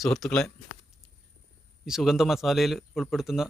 സുഹൃത്തുക്കളെ ഈ സുഗന്ധ മസാലയിൽ ഉൾപ്പെടുത്തുന്ന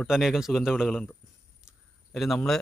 ഒട്ടനേകം സുഗന്ധ വിളകളുണ്ട്. അതിൽ നമ്മളെ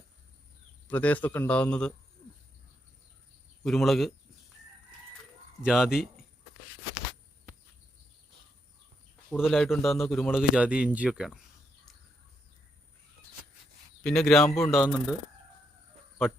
പ്രദേശത്തൊക്കെ ഉണ്ടാകുന്നത് കുരുമുളക് ജാതി കൂടുതലായിട്ടുണ്ടാകുന്ന കുരുമുളക് ജാതി ഇഞ്ചിയൊക്കെയാണ് പിന്നെ ഗ്രാമ്പു ഉണ്ടാകുന്നുണ്ട് പട്ട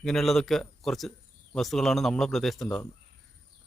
ഇങ്ങനെയുള്ളതൊക്കെ കുറച്ച് വസ്തുക്കളാണ് നമ്മളെ പ്രദേശത്തുണ്ടാകുന്നത്.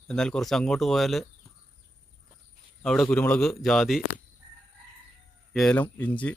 എന്നാൽ കുറച്ച് അങ്ങോട്ട് പോയാൽ അവിടെ കുരുമുളക് ജാതി ഏലം ഇഞ്ചി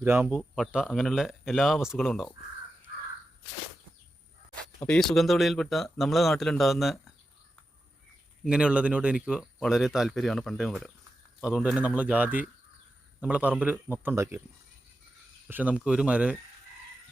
ഗ്രാമ്പു പട്ട അങ്ങനെയുള്ള എല്ലാ വസ്തുക്കളും ഉണ്ടാവും. അപ്പോൾ ഈ സുഗന്ധവിളിയിൽപ്പെട്ട നമ്മളെ നാട്ടിലുണ്ടാകുന്ന ഇങ്ങനെയുള്ളതിനോട് എനിക്ക് വളരെ താല്പര്യമാണ് പണ്ടേ മുതൽ. അപ്പോൾ അതുകൊണ്ട് തന്നെ നമ്മൾ ജാതി നമ്മളെ പറമ്പിൽ മൊത്തം ഉണ്ടാക്കിയിരുന്നു. പക്ഷേ നമുക്ക് ഒരു മരം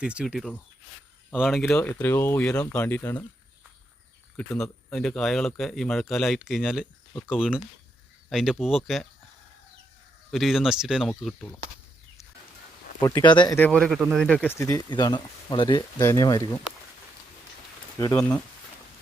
തിരിച്ചു കിട്ടിയിട്ടുള്ളൂ. അതാണെങ്കിലോ എത്രയോ ഉയരം താണ്ടിയിട്ടാണ് കിട്ടുന്നത്. അതിന്റെ കായകളൊക്കെ ഈ മഴക്കാലമായി കഴിഞ്ഞാൽ ഒക്കെ വീണ് അതിന്റെ പൂവൊക്കെ ഒരുവിധം നശിച്ചിട്ടേ നമുക്ക് കിട്ടുള്ളൂ. പൊട്ടിക്കാതെ ഇതേപോലെ കിട്ടുന്നതിന്റെയൊക്കെ സ്ഥിതി ഇതാണ്. വളരെ ദയനീയമായിരിക്കും. വീട് വന്ന്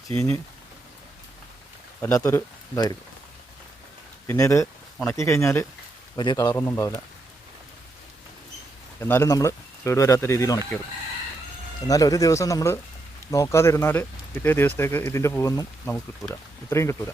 ചീഞ്ഞ് വല്ലാത്തൊരു ഇതായിരിക്കും. പിന്നെ ഇത് ഉണക്കി കഴിഞ്ഞാൽ വലിയ കളറൊന്നും ഉണ്ടാവില്ല. എന്നാലും നമ്മൾ കേട് വരാത്ത രീതിയിൽ ഉണക്കിയെടുക്കും. എന്നാൽ ഒരു ദിവസം നമ്മൾ നോക്കാതിരുന്നാൽ പിറ്റേ ദിവസത്തേക്ക് ഇതിന്റെ പൂവൊന്നും നമുക്ക് കിട്ടൂല. ഇത്രയും കിട്ടൂല.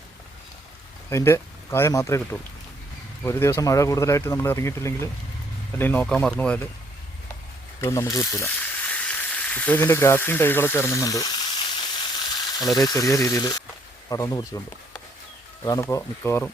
അതിന്റെ കായ മാത്രമേ കിട്ടുള്ളൂ. ഒരു ദിവസം മഴ കൂടുതലായിട്ട് നമ്മൾ ഇറങ്ങിയിട്ടില്ലെങ്കിൽ അല്ലെങ്കിൽ നോക്കാൻ മറന്നുപോയാൽ ഇതൊന്നും നമുക്ക് കിട്ടില്ല ഇപ്പോൾ ഇതിന്റെ ഗ്രാഫ്റ്റിംഗ് കൈകളൊക്കെ ഇറങ്ങുന്നുണ്ട്. വളരെ ചെറിയ രീതിയിൽ പടർന്നു പിടിച്ചുകൊണ്ട് അതാണിപ്പോൾ മിക്കവാറും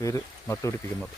പേര് നട്ടുപിടിപ്പിക്കുന്നത്.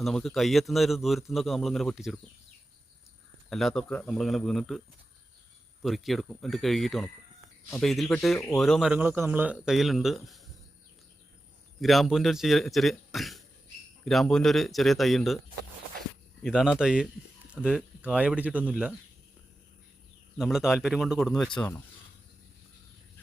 നമുക്ക് കയ്യെത്തുന്ന ഒരു ദൂരത്തു നിന്നൊക്കെ നമ്മളിങ്ങനെ പൊട്ടിച്ചെടുക്കും. അല്ലാത്തൊക്കെ നമ്മളിങ്ങനെ വീണിട്ട് പെറുക്കിയെടുക്കും. എന്നിട്ട് കഴുകിയിട്ട് ഉണക്കും. അപ്പോൾ ഇതിൽപ്പെട്ട് ഓരോ മരങ്ങളൊക്കെ നമ്മൾ കയ്യിലുണ്ട്. ഗ്രാമ്പൂവിന്റെ ഒരു ചെറിയ ചെറിയ ഗ്രാമ്പൂവിന്റെ ഒരു ചെറിയ തൈ ഉണ്ട് ഇതാണ് ആ തൈ. അത് കായ പിടിച്ചിട്ടൊന്നുമില്ല. നമ്മൾ താല്പര്യം കൊണ്ട് കൊടുന്ന് വെച്ചതാണ്.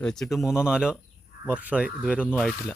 വെച്ചിട്ട് മൂന്നോ നാലോ വർഷമായി ഇതുവരെ ഒന്നും ആയിട്ടില്ല.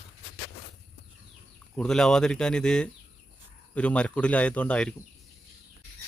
കൂടുതലാവാതിരിക്കാൻ ഇത് ഒരു മരക്കുടിലായതുകൊണ്ടായിരിക്കും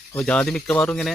അപ്പോൾ ജാതി മിക്കവാറും ഇങ്ങനെ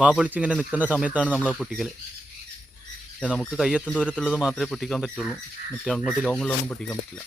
വാ പൊളിച്ചിങ്ങനെ നിൽക്കുന്ന സമയത്താണ് നമ്മൾ പൊട്ടിക്കൽ നമുക്ക് കയ്യെത്തും ദൂരത്തുള്ളത് മാത്രമേ പൊട്ടിക്കാൻ പറ്റുള്ളൂ. മറ്റേ അങ്ങോട്ട് ലോങ്ങുള്ളതൊന്നും പൊട്ടിക്കാൻ പറ്റില്ല.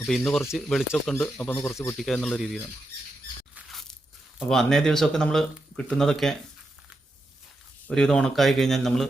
അപ്പോൾ ഇന്ന് കുറച്ച് വെളിച്ചമൊക്കെ ഉണ്ട്. അപ്പോൾ ഒന്ന് കുറച്ച് പൊട്ടിക്കുക എന്നുള്ള രീതിയിലാണ്. അപ്പോൾ അന്നേ ദിവസമൊക്കെ നമ്മൾ കിട്ടുന്നതൊക്കെ ഒരുവിധം ഉണക്കായി കഴിഞ്ഞാൽ നമ്മൾ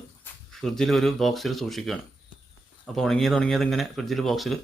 ഫ്രിഡ്ജിൽ ഒരു ബോക്സിൽ സൂക്ഷിക്കുകയാണ്. അപ്പോൾ ഉണങ്ങിയത് ഉണങ്ങിയത് ഇങ്ങനെ ഫ്രിഡ്ജിൽ ബോക്സിൽ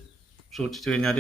സൂക്ഷിച്ചു കഴിഞ്ഞാൽ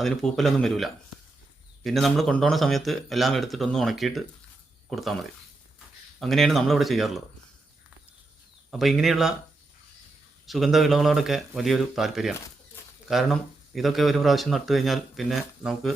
അതിന് പൂപ്പലൊന്നും വരില്ല പിന്നെ നമ്മൾ കൊണ്ടുപോകുന്ന സമയത്ത് എല്ലാം എടുത്തിട്ടൊന്ന് ഉണക്കിയിട്ട് കൊടുത്താൽ മതി. അങ്ങനെയാണ് നമ്മളിവിടെ ചെയ്യാറുള്ളത്. അപ്പോൾ ഇങ്ങനെയുള്ള സുഗന്ധ വിളകളോടൊക്കെ വലിയൊരു താല്പര്യമാണ്. കാരണം ഇതൊക്കെ ഒരു പ്രാവശ്യം നട്ടു കഴിഞ്ഞാൽ പിന്നെ നമുക്ക്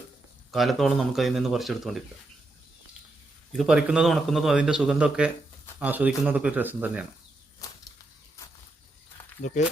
കാലത്തോളം നമുക്ക് അതിൽ നിന്ന് പറിച്ചെടുത്തുകൊണ്ടിരിക്കാം. ഇത് പറിക്കുന്നതും ഉണക്കുന്നതും അതിന്റെ സുഗന്ധമൊക്കെ ആസ്വദിക്കുന്നതൊക്കെ ഒരു രസം തന്നെയാണ്. ഇതൊക്കെ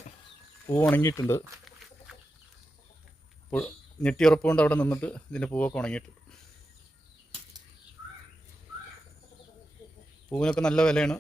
പൂ ഉണങ്ങിയിട്ടുണ്ട്. ഇപ്പോൾ ഞെട്ടിയുറപ്പുകൊണ്ട് അവിടെ നിന്നിട്ട് ഇതിന്റെ പൂവൊക്കെ ഉണങ്ങിയിട്ടുണ്ട്. പൂവിനൊക്കെ നല്ല വിലയാണ്.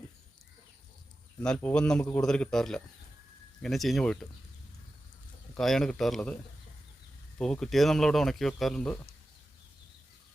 എന്നാൽ പൂവൊന്നും നമുക്ക് കൂടുതൽ കിട്ടാറില്ല. ഇങ്ങനെ ചീഞ്ഞു പോയിട്ട്. കായാണ് കിട്ടാറുള്ളത്. പൂവ് കിട്ടിയത് നമ്മളവിടെ ഉണക്കി വെക്കാറുണ്ട്.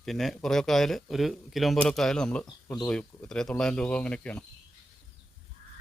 പിന്നെ കുറേയൊക്കെ ആയാൽ ഒരു കിലോ പോലൊക്കെ ആയാൽ നമ്മൾ കൊണ്ടുപോയി വെക്കും. എത്രയോ തൊള്ളായിരം രൂപ അങ്ങനെയൊക്കെയാണ്.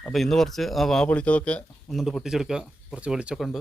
അപ്പോൾ ഇന്ന് കുറച്ച് ആ വാ പൊളിച്ചതൊക്കെ ഒന്നുകൊണ്ട് പൊട്ടിച്ചെടുക്കുക. കുറച്ച് വെളിച്ചൊക്കെ ഉണ്ട്.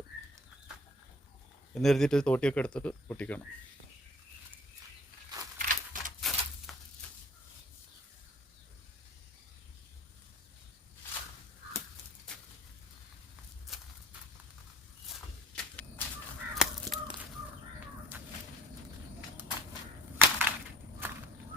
എന്ന് കരുതിയിട്ട് തോട്ടിയൊക്കെ എടുത്തിട്ട് പൊട്ടിക്കണം.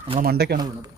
നമ്മളെ മണ്ടയ്ക്കാണ് വീണത്.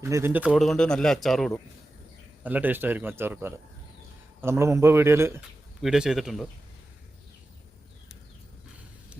പിന്നെ ഇതിന്റെ തോട് കൊണ്ട് നല്ല അച്ചാർ ഇടും. നല്ല ടേസ്റ്റ് ആയിരിക്കും അച്ചാർ ഇട്ടാൽ നമ്മൾ മുമ്പ് വീഡിയോയിൽ വീഡിയോ ചെയ്തിട്ടുണ്ട്.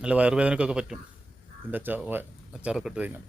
നല്ല വയറുവേദനക്കൊക്കെ പറ്റും ഇതിന്റെ അച്ചാർ അച്ചാറൊക്കെ ഇട്ട് കഴിഞ്ഞാൽ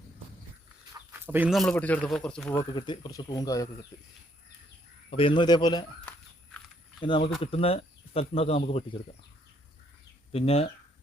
അപ്പോൾ ഇന്ന് നമ്മൾ പൊട്ടിച്ചെടുത്തപ്പോൾ കുറച്ച് പൂവൊക്കെ കിട്ടി കുറച്ച് പൂവും കായൊക്കെ കിട്ടി. അപ്പോൾ ഇന്നും ഇതേപോലെ പിന്നെ നമുക്ക് കിട്ടുന്ന സ്ഥലത്തു നിന്നൊക്കെ നമുക്ക് പൊട്ടിച്ചെടുക്കാം. പിന്നെ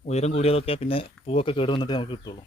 ഉയരം കൂടിയതൊക്കെ പിന്നെ പൂവൊക്കെ കേട് വന്നിട്ട് നമുക്ക് കിട്ടുള്ളൂ.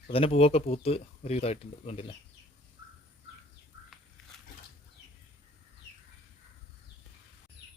അപ്പോൾ തന്നെ പൂവൊക്കെ പൂത്ത് ഒരു ഇതായിട്ടുണ്ട് കണ്ടില്ലേ?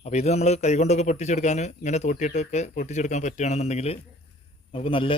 അപ്പോൾ ഇത് നമ്മൾ കൈകൊണ്ടൊക്കെ പൊട്ടിച്ചെടുക്കാൻ ഇങ്ങനെ തോട്ടിയിട്ടൊക്കെ പൊട്ടിച്ചെടുക്കാൻ പറ്റുകയാണെന്നുണ്ടെങ്കിൽ നമുക്ക് നല്ല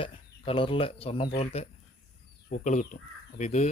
കളറുള്ള സ്വർണം പോലത്തെ പൂക്കൾ കിട്ടും. അപ്പോൾ ഇത്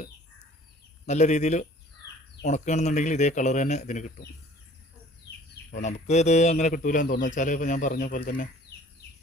നല്ല രീതിയിൽ ഉണക്കുകയാണെന്നുണ്ടെങ്കിൽ ഇതേ കളർ തന്നെ ഇതിന് കിട്ടും. അപ്പോൾ നമുക്ക് ഇത് അങ്ങനെ കിട്ടൂല എന്ന് തോന്നുന്നു. വെച്ചാൽ ഇപ്പോൾ ഞാൻ പറഞ്ഞ പോലെ തന്നെ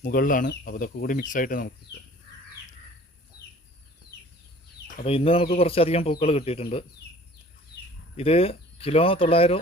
മുകളിലാണ്. അപ്പോൾ ഇതൊക്കെ കൂടി മിക്സ് ആയിട്ട് നമുക്ക് കിട്ടും അപ്പോൾ ഇന്ന് നമുക്ക് കുറച്ചധികം പൂക്കൾ കിട്ടിയിട്ടുണ്ട്. ഇത് കിലോ തൊള്ളായിരം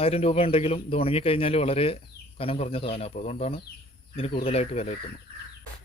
ആയിരം രൂപ ഉണ്ടെങ്കിലും ഇത് ഉണങ്ങിക്കഴിഞ്ഞാൽ വളരെ കനം കുറഞ്ഞ സാധനമാണ് അപ്പോൾ അതുകൊണ്ടാണ് ഇതിന് കൂടുതലായിട്ട് വില കിട്ടുന്നത്.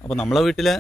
അപ്പോൾ നമ്മളെ വീട്ടിലെ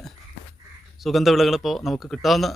സുഗന്ധവിളകളിപ്പോൾ നമുക്ക് കിട്ടാവുന്ന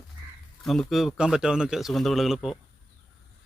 നമുക്ക് വിൽക്കാൻ പറ്റാവുന്ന സുഗന്ധവിളകളിപ്പോൾ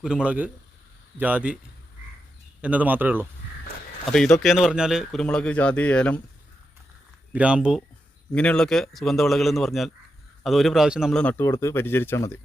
കുരുമുളക് ജാതി എന്നത് മാത്രമേ ഉള്ളൂ. അപ്പോൾ ഇതൊക്കെയെന്ന് പറഞ്ഞാൽ കുരുമുളക് ജാതി ഏലം ഗ്രാമ്പു ഇങ്ങനെയുള്ളൊക്കെ സുഗന്ധവിളകൾ എന്ന് പറഞ്ഞാൽ അത് ഒരു പ്രാവശ്യം നമ്മൾ നട്ടുകൊടുത്ത് പരിചരിച്ചാൽ മതി.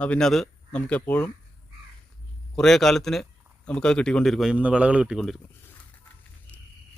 ആ പിന്നെ അത് നമുക്ക് എപ്പോഴും കുറേ കാലത്തിന് നമുക്കത് കിട്ടിക്കൊണ്ടിരിക്കും. ഇന്ന് വിളകൾ കിട്ടിക്കൊണ്ടിരിക്കും.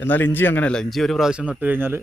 എന്നാൽ ഇഞ്ചി അങ്ങനെയല്ല. ഇഞ്ചി ഒരു പ്രാവശ്യം നട്ട് കഴിഞ്ഞാൽ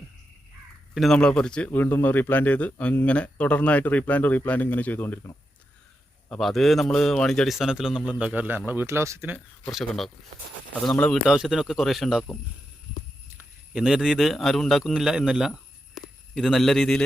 പിന്നെ നമ്മൾ പറിച്ച് വീണ്ടും റീപ്ലാന്റ് ചെയ്ത് അങ്ങനെ തുടർന്നായിട്ട് റീപ്ലാന്റ് റീപ്ലാന്റ് ഇങ്ങനെ ചെയ്തുകൊണ്ടിരിക്കണം. അപ്പോൾ അത് നമ്മൾ വാണിജ്യാടിസ്ഥാനത്തിലൊന്നും നമ്മൾ ഉണ്ടാക്കാറില്ല. നമ്മളെ വീട്ടിലാവശ്യത്തിന് കുറച്ചൊക്കെ ഉണ്ടാക്കും. അത് നമ്മളെ വീട്ടാവശ്യത്തിനൊക്കെ കുറേശ്ശെ ഉണ്ടാക്കും. എന്ന് കരുതി ഇത് ആരും ഉണ്ടാക്കുന്നില്ല എന്നല്ല. ഇത് നല്ല രീതിയിൽ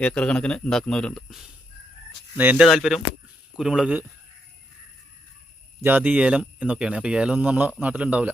ഏക്കർ കണക്കിന് ഉണ്ടാക്കുന്നവരുണ്ട്. എന്റെ താല്പര്യം കുരുമുളക് ജാതി ഏലം എന്നൊക്കെയാണ്. അപ്പോൾ ഏലമൊന്നും നമ്മളെ നാട്ടിലുണ്ടാവില്ല.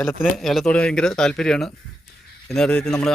ഏലത്തിന് ഏലത്തോട് ഭയങ്കര താല്പര്യമാണ്. എന്ന് കരുതിയിട്ട് നമ്മൾ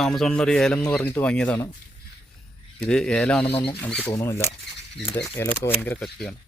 ഒരു ഏലം എന്ന് പറഞ്ഞിട്ട് വാങ്ങിയതാണ്. ഇത് ഏലാണെന്നൊന്നും നമുക്ക് തോന്നുന്നില്ല. ഇതിന്റെ ഏലമൊക്കെ ഭയങ്കര കട്ടിയാണ്.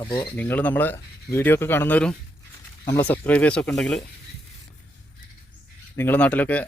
അപ്പോൾ നിങ്ങൾ നമ്മളെ വീഡിയോ ഒക്കെ കാണുന്നവരും നമ്മളെ സബ്സ്ക്രൈബേഴ്സൊക്കെ ഉണ്ടെങ്കിൽ നിങ്ങളുടെ നാട്ടിലൊക്കെ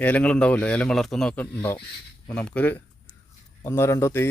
ഏലങ്ങളുണ്ടാവുമല്ലോ? ഏലം വളർത്തുന്നതൊക്കെ ഉണ്ടാവും. അപ്പോൾ നമുക്കൊരു ഒന്നോ രണ്ടോ തൈ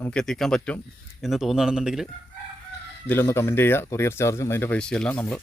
നമുക്ക് എത്തിക്കാൻ പറ്റും എന്ന് തോന്നുകയാണെന്നുണ്ടെങ്കിൽ ഇതിലൊന്ന് കമന്റ് ചെയ്യുക. കൊറിയർ ചാർജും അതിന്റെ പൈസയെല്ലാം നമ്മൾ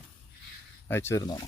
അയച്ചു തരുന്നതാണ്.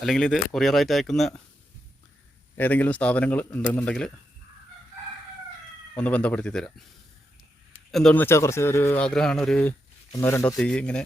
അല്ലെങ്കിൽ ഇത് കൊറിയറായിട്ട് അയക്കുന്ന ഏതെങ്കിലും സ്ഥാപനങ്ങൾ ഉണ്ടെന്നുണ്ടെങ്കിൽ ഒന്ന് ബന്ധപ്പെടുത്തി തരാം. എന്താണെന്ന് വെച്ചാൽ കുറച്ച് ഒരു ആഗ്രഹമാണ് ഒരു ഒന്നോ രണ്ടോ തീ ഇങ്ങനെ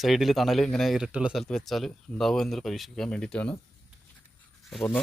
സൈഡിൽ തണൽ ഇങ്ങനെ ഇരുട്ടുള്ള സ്ഥലത്ത് വെച്ചാൽ ഉണ്ടാവുമോ എന്നൊരു പരീക്ഷിക്കാൻ വേണ്ടിയിട്ടാണ്. അപ്പോൾ ഒന്ന്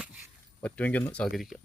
പറ്റുമെങ്കിൽ ഒന്ന് സഹകരിക്കാം.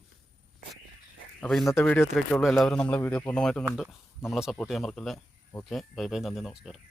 അപ്പോൾ ഇന്നത്തെ വീഡിയോ ഇത്രയൊക്കെ ഉള്ളൂ. എല്ലാവരും നമ്മളെ വീഡിയോ പൂർണമായിട്ടും കണ്ട് നമ്മളെ സപ്പോർട്ട് ചെയ്യാൻ മറക്കല്ലേ. ഓക്കെ ബൈ ബൈ നന്ദി നമസ്കാരം.